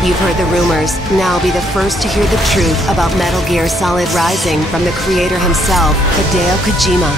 You've heard the rumors. Now be the first to hear the truth about Metal Gear Solid Rising from the creator himself, Hideo Kojima.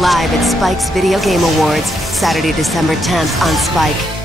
Live at Spike's Video Game Awards, Saturday, December 10th on Spike.